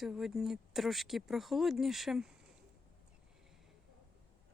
Сьогодні трошки прохолодніше,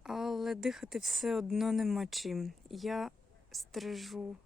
але дихати все одно нема чим. Я стрижу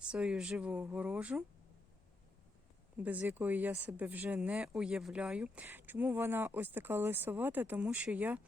свою живу огорожу, без якої я себе вже не уявляю. Чому вона ось така лисовата? Тому що я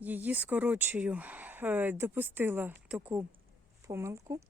її скорочую. Е, Допустила таку помилку.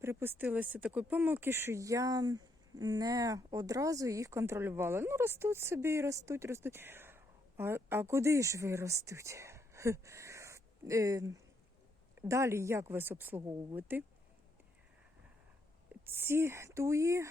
Припустилася такої помилки, що я не одразу їх контролювала. Ну, ростуть собі, ростуть, ростуть. А, а куди ж ви ростуть? Е, Далі як вас обслуговувати? Ці туї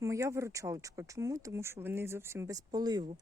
моя виручалочка. Чому? Тому що вони зовсім без поливу.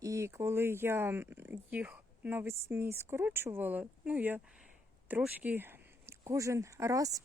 І коли я їх навесні скорочувала, ну я трошки кожен раз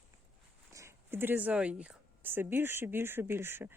підрізаю їх все більше, більше, більше.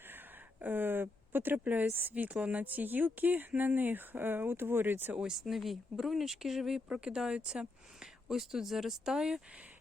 Е, потрапляє світло на ці гілки, на них е, утворюються ось нові брунючки живі, прокидаються. Ось тут заростає.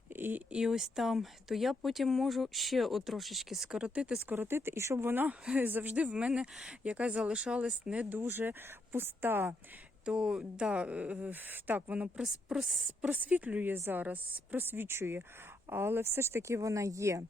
І, і ось там, то я потім можу ще трошечки скоротити, скоротити, і щоб вона завжди в мене якась залишалась не дуже пуста. То да, е, так, воно прос, прос, просвітлює зараз, просвічує, але все ж таки вона є.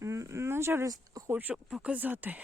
На жаль, хочу показати,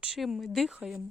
чим ми дихаємо,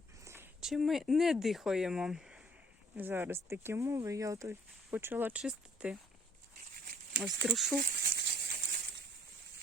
чим ми не дихаємо. Зараз такі мови. Я от почала чистити. Ось трушу.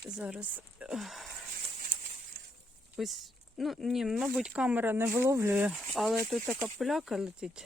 Зараз. Ось, ну ні, мабуть, камера не виловлює, але тут така поляка летить.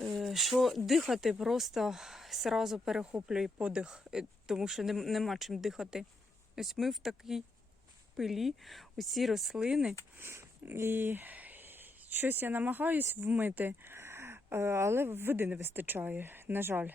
е, Що дихати просто сразу перехоплює подих, е, тому що нема чим дихати. Ось ми в такій пилі, усі рослини. І щось я намагаюсь вмити, е, але води не вистачає, на жаль.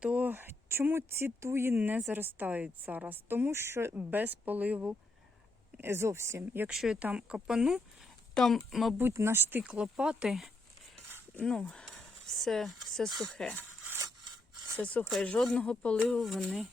То чому ці туї не заростають зараз? Тому що без поливу зовсім. Якщо я там копану, там, мабуть, на штик лопати, ну, все, все сухе. Все сухе. Жодного поливу вони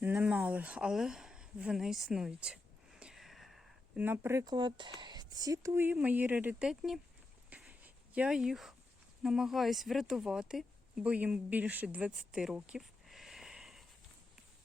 не мали, але вони існують. Наприклад, ці туї, мої раритетні, я їх намагаюсь врятувати, бо їм більше 20 років.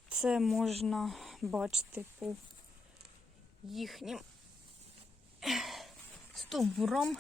Це можна бачити по їхнім стовбурам,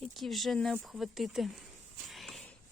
які вже не обхватити.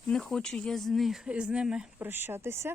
Не хочу я з них з ними прощатися.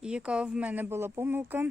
І яка в мене була помилка?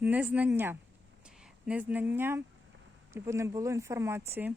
Незнання. Незнання, бо не було інформації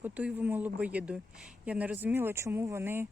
по туйовому лобоїду. Я не розуміла, чому вони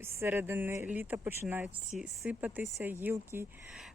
з середини літа починають всі сипатися, гілки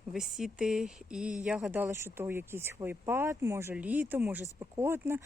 висіти. І я гадала, що то якийсь хвойпад, може літо, може спекотно,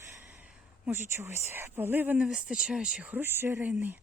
може чогось полива не вистачає, чи хрущ жарений.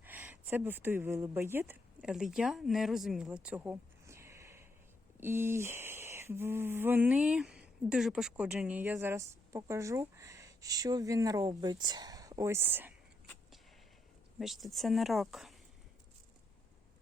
Це був туйовий лобоєд, але я не розуміла цього. І вони дуже пошкоджені. Я зараз покажу, що він робить. Ось. Бачите, це не рак.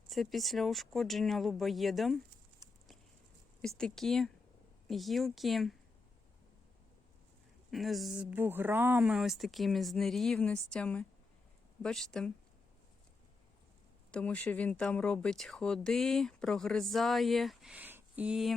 Це після ушкодження лубоєдом. Ось такі гілки з буграми, ось такими з нерівностями. Бачите? Тому що він там робить ходи, прогризає і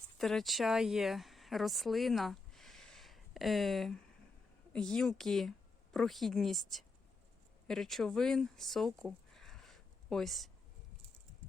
втрачає рослина, е, гілки, прохідність речовин, соку. Ось.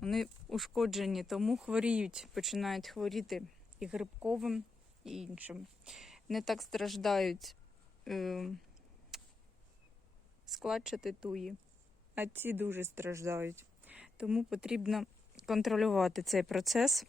Вони ушкоджені, тому хворіють, починають хворіти і грибковим, і іншим. Не так страждають е, складчати туї, а ці дуже страждають. Тому потрібно контролювати цей процес.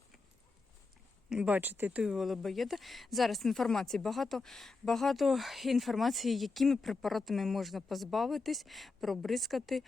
Бачите, туєвого лобоєда. Зараз інформації багато, багато інформації, якими препаратами можна позбавитись, пробризкати.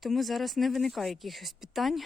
Тому зараз не виникає якихось питань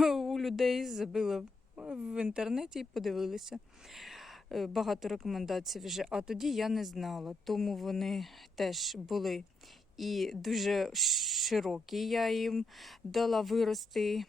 у людей. Забила в інтернеті і подивилися. Е, Багато рекомендацій вже. А тоді я не знала, тому вони теж були і дуже широкі. Я їм дала вирости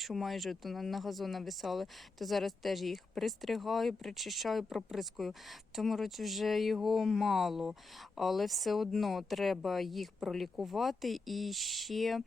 що майже то на, на газон нависали, то зараз теж їх пристригаю, причищаю, проприскую. В цьому році вже його мало, але все одно треба їх пролікувати і ще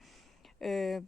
е,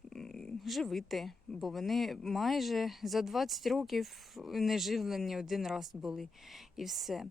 живити, бо вони майже за 20 років не живлені один раз були і все.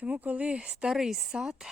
Тому коли старий сад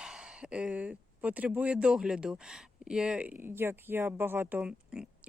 е, потребує догляду, я, як я багато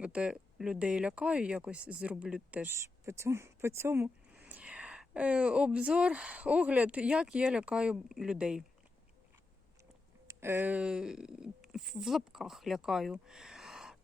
м, от, е, людей лякаю, якось зроблю теж по цьому. По цьому. Е, обзор, огляд, як я лякаю людей. Е, в лапках лякаю.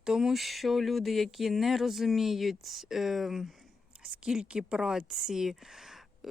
Тому що люди, які не розуміють, е, скільки праці е,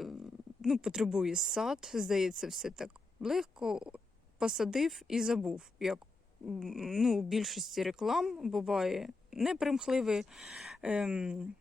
ну, потребує сад, здається, все так легко, посадив і забув. Як ну, у більшості реклам буває непримхливі ем,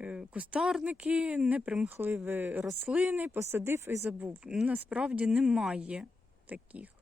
е, кустарники, непримхливі рослини, посадив і забув. Насправді немає таких.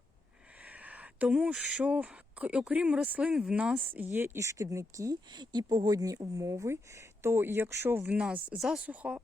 Тому що, окрім рослин, в нас є і шкідники, і погодні умови. То якщо в нас засуха,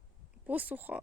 посуха,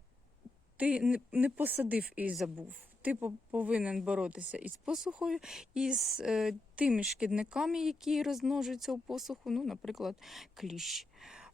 ти не, не посадив і забув. Ти повинен боротися із посухою, із е, тими шкідниками, які розмножуються у посуху, ну, наприклад, кліщ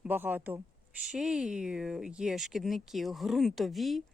багато. Ще е, є шкідники ґрунтові,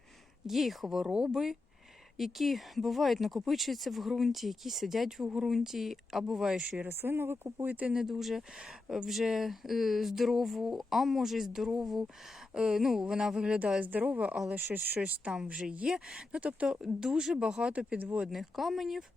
є хвороби, які бувають накопичуються в ґрунті, які сидять в ґрунті, а буває, що і рослину ви купуєте не дуже е, вже е, здорову, а може й здорову. Е, ну, вона виглядає здорово, але щось, щось там вже є. Ну, тобто дуже багато підводних каменів,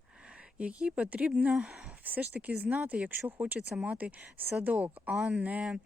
які потрібно все ж таки знати, якщо хочеться мати садок, а не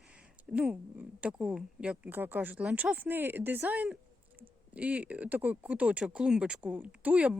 ну, таку, як кажуть, ландшафтний дизайн. І такий куточок, клумбочку, туя,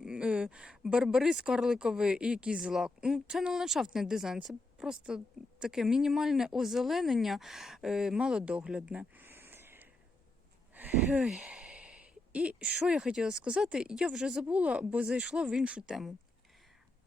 е, барбарис карликовий і якийсь злак. Ну, це не ландшафтний дизайн, це просто таке мінімальне озеленення, е, малодоглядне. І що я хотіла сказати, я вже забула, бо зайшла в іншу тему.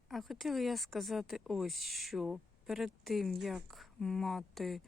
А хотіла я сказати ось що перед тим, як мати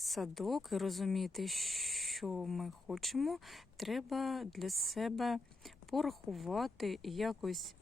садок і розуміти, що ми хочемо, треба для себе порахувати і якось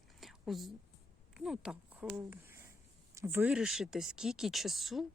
ну так, е, вирішити, скільки часу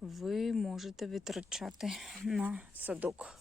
ви можете витрачати на садок,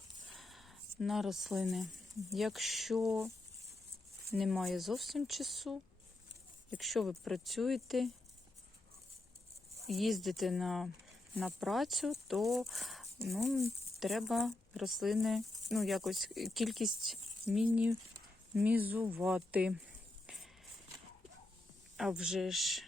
на рослини. Якщо немає зовсім часу, якщо ви працюєте, їздите на, на працю, то ну, треба рослини, ну, якось кількість мінімізувати. А вже ж,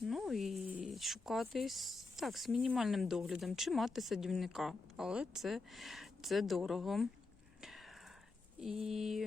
ну і шукати так, з мінімальним доглядом, чи мати садівника, але це, це дорого. І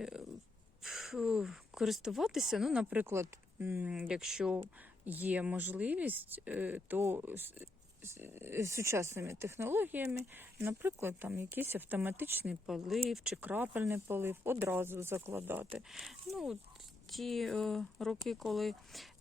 користуватися, ну, наприклад, якщо є можливість, е, то сучасними технологіями, наприклад, там якийсь автоматичний полив чи крапельний полив одразу закладати. Ну, ті е, роки, коли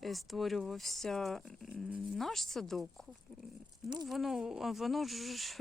е, створювався наш садок, ну воно, воно ж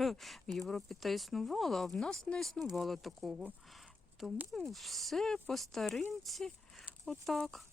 в Європі та існувало, а в нас не існувало такого. Тому все по старинці, отак,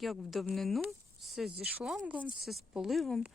як- в давнину, все зі шлангом, все з поливом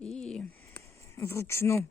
і вручну,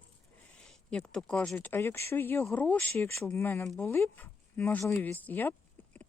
як то кажуть. А якщо є гроші, якщо б в мене були б можливість, я б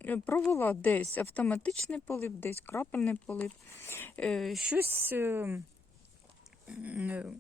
е, провела десь автоматичний полив, десь крапельний полив, Е, щось. е,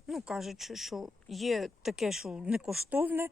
Ну, кажуть, що є таке, що не коштовне,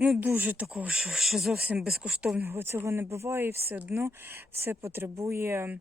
Ну, дуже такого, що, що зовсім безкоштовного цього не буває, і все одно все потребує.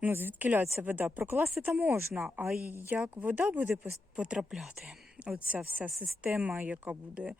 Ну, звідки ця вода? Прокласти та можна, а як вода буде потрапляти? Оця вся система, яка буде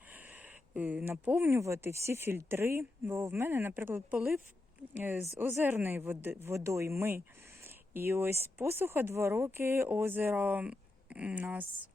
е, наповнювати всі фільтри. Бо в мене, наприклад, полив е, з озерної води, водойми. І ось посуха два роки озеро у нас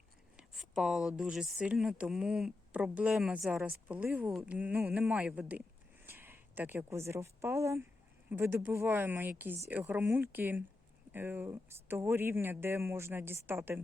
впало дуже сильно, тому проблема зараз поливу, ну, немає води. Так як озеро впало, видобуваємо якісь громульки е, з того рівня, де можна дістати.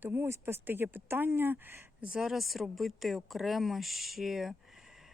Тому ось постає питання зараз робити окремо ще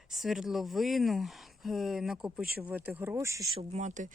свердловину, е, накопичувати гроші, щоб мати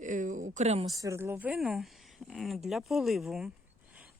е, окрему свердловину для поливу.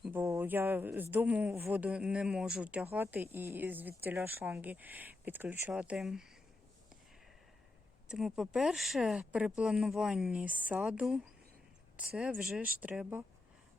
Бо я з дому воду не можу тягати і звідтіля шланги підключати. Тому, по-перше, при плануванні саду це вже ж треба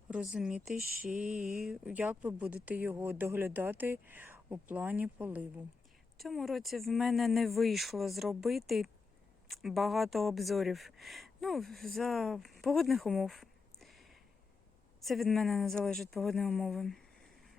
розуміти ще і як ви будете його доглядати у плані поливу. В цьому році в мене не вийшло зробити багато обзорів. Ну, за погодних умов. Це від мене не залежить погодні умови.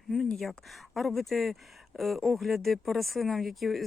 Ну ніяк. А робити огляди по рослинам, які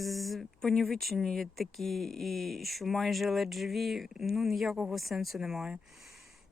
понівечені такі, і що майже ледь живі, ну ніякого сенсу немає.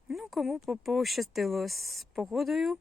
Ну, кому пощастило з погодою,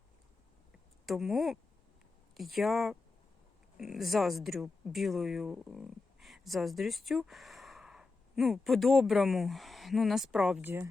тому я заздрю білою е, заздрістю. Ну, по-доброму, ну насправді.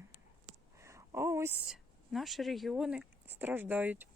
А ось наші регіони страждають.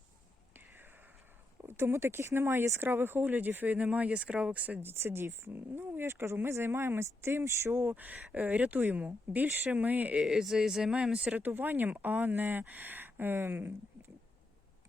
Тому таких немає яскравих оглядів і немає яскравих садів. Ну, я ж кажу, ми займаємось тим, що е, рятуємо. Більше ми е, займаємося рятуванням, а не ем,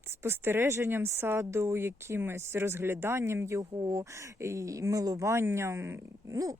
спостереженням саду, якимось розгляданням його і милуванням. Ну,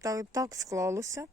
так, так склалося.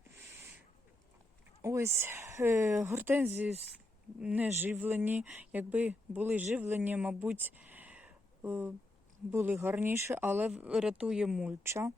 Ось е, гортензії не живлені. Якби були живлені, мабуть, були гарніші, але рятує мульча.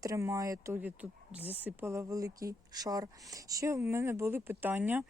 Тримає, то я тут засипала великий шар. Ще в мене були питання,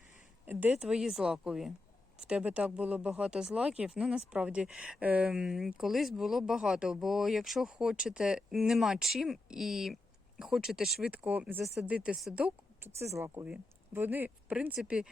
де твої злакові? В тебе так було багато злаків. Ну насправді ем, колись було багато, бо якщо хочете, нема чим і хочете швидко засадити садок, то це злакові. Вони, в принципі,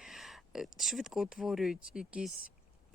е, швидко утворюють якісь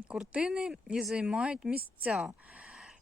картини і займають місця.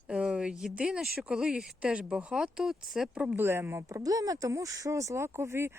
Е, Єдине, що коли їх теж багато, це проблема. Проблема тому, що злакові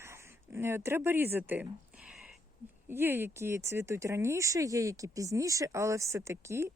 е, треба різати. Є, які цвітуть раніше, є, які пізніше, але все-таки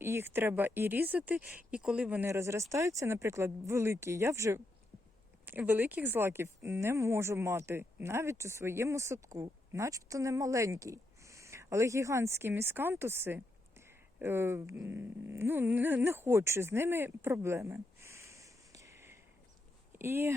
їх треба і різати, і коли вони розростаються, наприклад, великі, я вже великих злаків не можу мати навіть у своєму садку, начебто не маленький. Але гігантські міскантуси, ну, не, хочу, з ними проблеми. І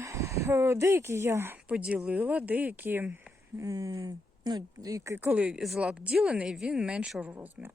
е, деякі я поділила, деякі, ну, коли злак ділений, він меншого розміру.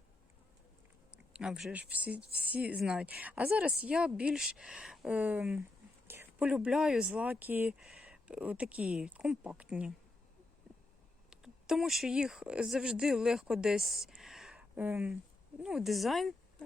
А вже ж всі, всі знають. А зараз я більш е, полюбляю злаки е, такі компактні. Тому що їх завжди легко десь ем, ну, дизайн е,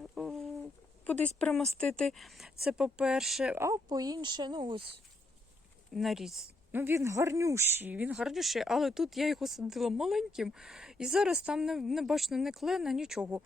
кудись примостити. Це по-перше, а по-інше, ну ось наріз. Ну, він гарнющий, він гарнющий, але тут я його садила маленьким, і зараз там не, не бачно не клена, нічого.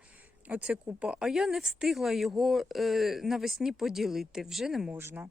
Оце купа. А я не встигла його е, навесні поділити, вже не можна.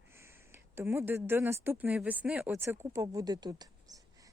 Тому до, до наступної весни оця купа буде тут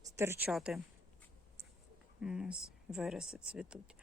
стирчати. Ось вереси цвітуть.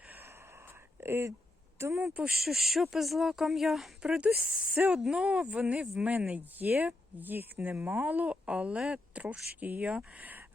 Е, Тому що, що по злакам я пройдусь, все одно вони в мене є, їх немало, але трошки я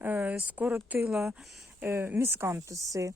е, скоротила е, міскантуси.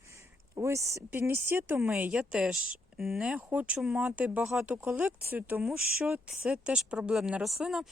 Ось пінісетуми я теж не хочу мати багату колекцію, тому що це теж проблемна рослина.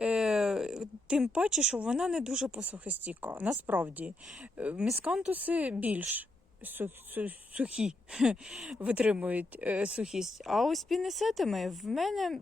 Е, тим паче, що вона не дуже посухостійка. Насправді, Е, міскантуси більш сухі витримують е, сухість. А ось пінесетами в мене,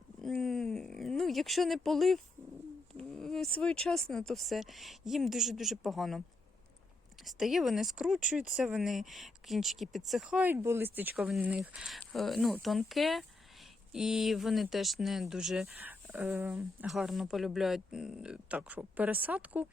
ну, якщо не полив своєчасно, то все їм дуже-дуже погано. Стає, вони скручуються, вони кінчики підсихають, бо листечко в них е, ну, тонке, і вони теж не дуже е, гарно полюбляють так, пересадку.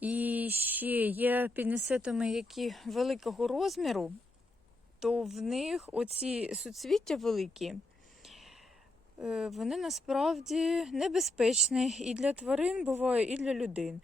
І ще є піднесетами, які великого розміру, то в них оці суцвіття великі, е, вони насправді небезпечні і для тварин буває, і для людей.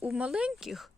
У маленьких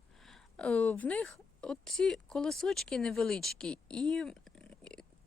е, в них оці колосочки невеличкі, і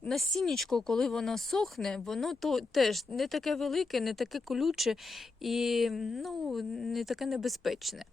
насіннячко, коли воно сохне, воно то теж не таке велике, не таке колюче і ну, не таке небезпечне.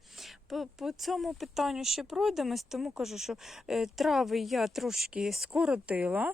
По, по цьому питанню ще пройдемось, тому кажу, що е, трави я трошки скоротила.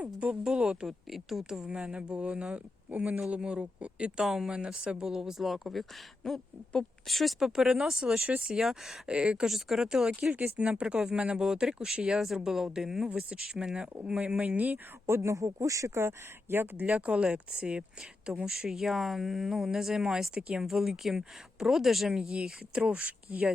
Ну, бу- було тут, і тут в мене було на, у минулому року, і там у мене все було у злакових. Ну, по, щось попереносила, щось я е, кажу, скоротила кількість. Наприклад, в мене було три кущі, я зробила один. Ну, вистачить мене, мені одного кущика як для колекції. Тому що я ну, не займаюся таким великим продажем їх. Трошки я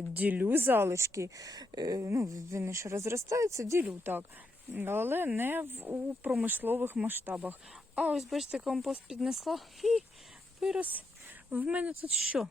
ділю залишки. Е, ну, вони ж розростаються, ділю так але не в, у промислових масштабах. А ось, бачите, компост піднесла і вирос. В мене тут що?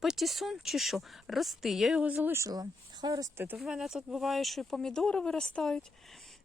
Патісон чи що? Рости. Я його залишила. Хай росте. То в мене тут буває, що і помідори виростають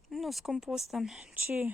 ну, з компостом, чи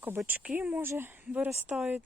кабачки, може, виростають.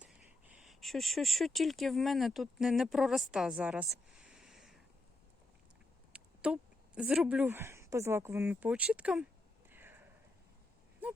Що, що, що тільки в мене тут не, не пророста зараз. То зроблю по злаковими поочіткам.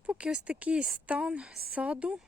Поки ось такий стан саду.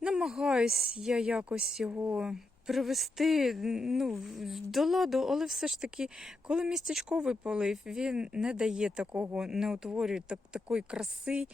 Намагаюсь я якось його привести ну, до ладу, але все ж таки, коли містечковий полив, він не дає такого, не утворює так, такої краси,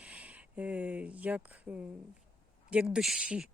е, як, е, як дощі.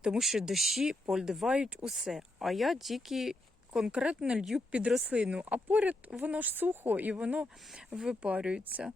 Тому що дощі поливають усе. А я тільки конкретно лью під рослину, а поряд воно ж сухо і воно випарюється.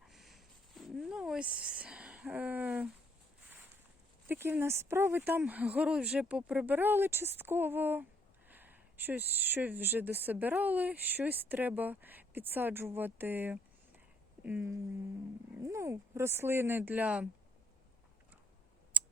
Ну, ось е, такі в нас справи. Там город вже поприбирали частково, щось, щось вже дособирали, щось треба підсаджувати ну, рослини для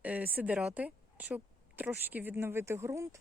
е, сидирати, щоб трошки відновити ґрунт.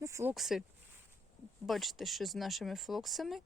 Ну, флокси, бачите, що з нашими флоксами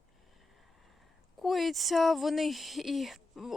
коїться, вони і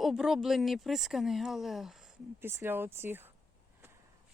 оброблені, прискані, але після оцих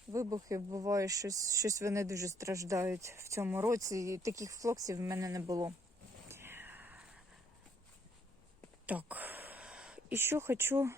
вибухів буває щось, щось вони дуже страждають в цьому році. І таких флоксів в мене не було. Так. І що хочу.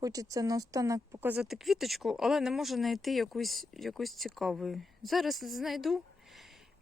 Хочеться наостанок показати квіточку, але не можу знайти якусь, якусь цікаву. Зараз знайду,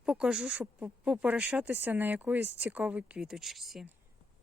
покажу, щоб по- попорощатися на якоїсь цікавій квіточці.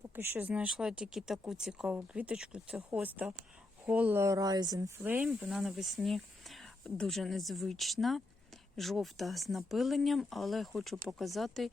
Поки що знайшла тільки таку цікаву квіточку. Це хоста Holla Rising Flame. Вона навесні дуже незвична, жовта з напиленням, але хочу показати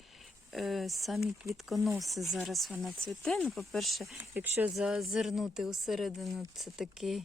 е, самі квітконоси. Зараз вона цвіте. Ну, по-перше, якщо зазирнути усередину, це такі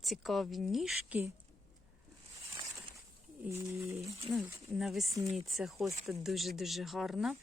цікаві ніжки. І ну, навесні ця хоста дуже-дуже гарна.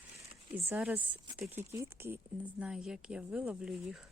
І зараз такі квітки, не знаю, як я виловлю їх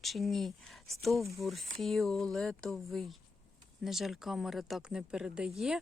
чи ні. Стовбур фіолетовий. На жаль, камера так не передає,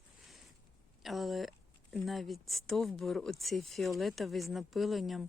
але навіть стовбур, оцей фіолетовий з напиленням,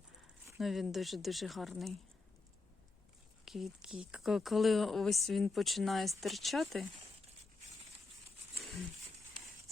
ну він дуже-дуже гарний. Квітки. Коли ось він починає стирчати,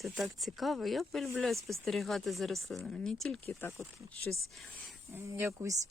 це так цікаво. Я полюбляю спостерігати за рослинами. Не тільки так, от щось, якусь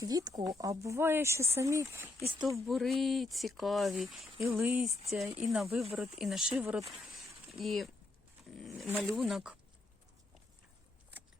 квітку, а буває, що самі і стовбури цікаві, і листя, і на виворот, і на шиворот, і малюнок.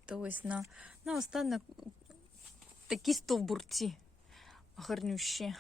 То ось на, на останок такі стовбурці гарнющі.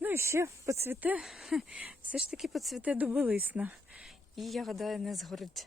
Ну і ще поцвіте, все ж таки поцвіте дубелисна. І я гадаю, не згорить,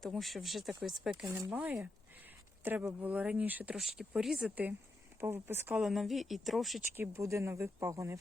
тому що вже такої спеки немає. Треба було раніше трошки порізати, повипускала нові і трошечки буде нових пагонів.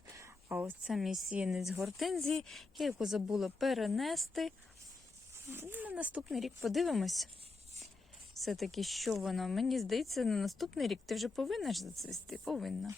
А ось це мій сіянець гортензії. Я його забула перенести. На наступний рік подивимось. Все-таки, що воно. Мені здається, на наступний рік ти вже повинна ж зацвісти? Повинна.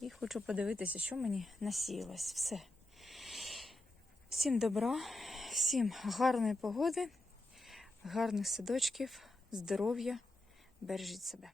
І хочу подивитися, що мені насіялось. Все. Всім добра, всім гарної погоди, гарних садочків, здоров'я. Бережіть себе.